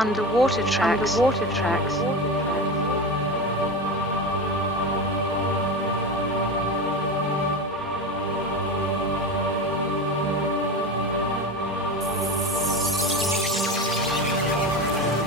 Underwater tracks. Underwater tracks.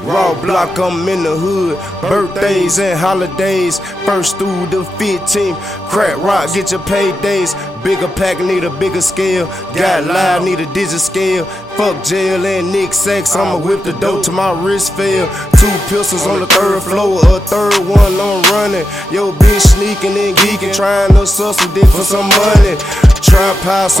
Raw block, I'm in the hood. Birthdays and holidays. First through the 15th. Crack rock, get your paydays. Bigger pack, need a bigger scale. Got live, need a digit scale. Fuck jail and Nick Sex. I'ma whip the dope till my wrist fail. Two pistols on the third floor, a third one I'm running. Yo, bitch sneaking and geeking, trying to some dick for some money. Trap house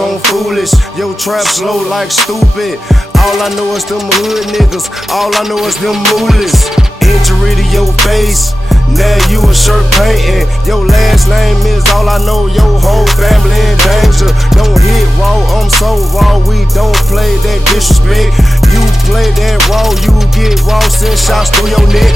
on foolish, yo, trap slow like stupid. All I know is them hood niggas, all I know is them moolies. Injury to your face. Now you a shirt painting. Your last name is all I know. Your whole family in danger. Don't hit raw. I'm so raw. We don't play that disrespect. You play that raw. You get raw. Send shots through your neck.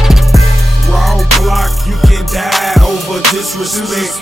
Raw block, you can die over disrespect.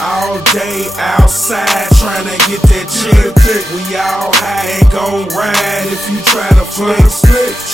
All day outside trying to get that check. We all high and gon' ride if you try to flex.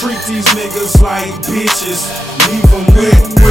Treat these niggas like bitches, leave them wet.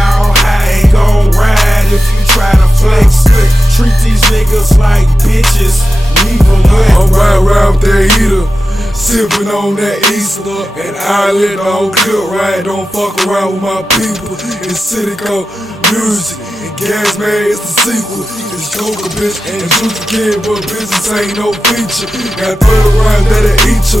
Sipping on that Easter, and I eyelid on clip right. Don't fuck around with my people. It's city called music, and gas man it's the sequel. It's Joker bitch and Juicy Kid, but business ain't no feature. Got 30 rounds that'll eat ya.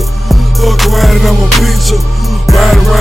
Fuck around and I'ma beat. Ride around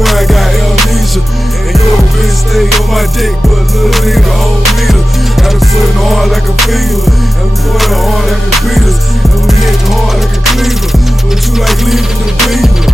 swear I got amnesia. And your bitch stay on my dick, but little nigga on meter. Got a foot hard like a fever. And we it hard like a Peters. And we hit the hard like a cleaver. But you like leaving the beaver.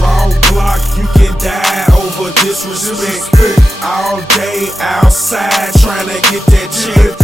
Raw block, you can die over disrespect. All day outside trying to get that check.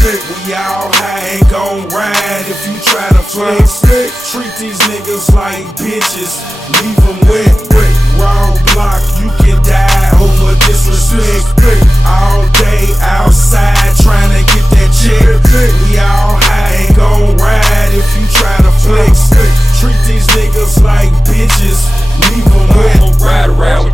We all high and gon' ride if you try to flex. Treat these niggas like bitches,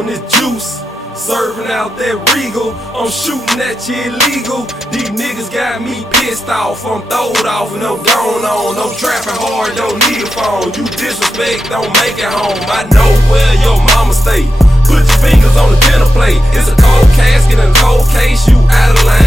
on this juice. Serving out that regal, I'm shooting at you illegal. These niggas got me pissed off, I'm throwed off and I'm gone on. I'm trapping hard, don't need a phone. You disrespect, don't make it home. I know where your mama stay. Put your fingers on the dinner plate. It's a cold casket and a cold case. You out of line,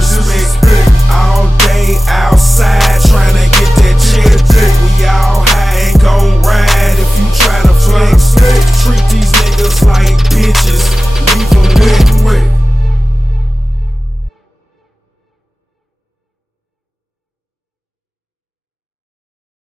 disrespect.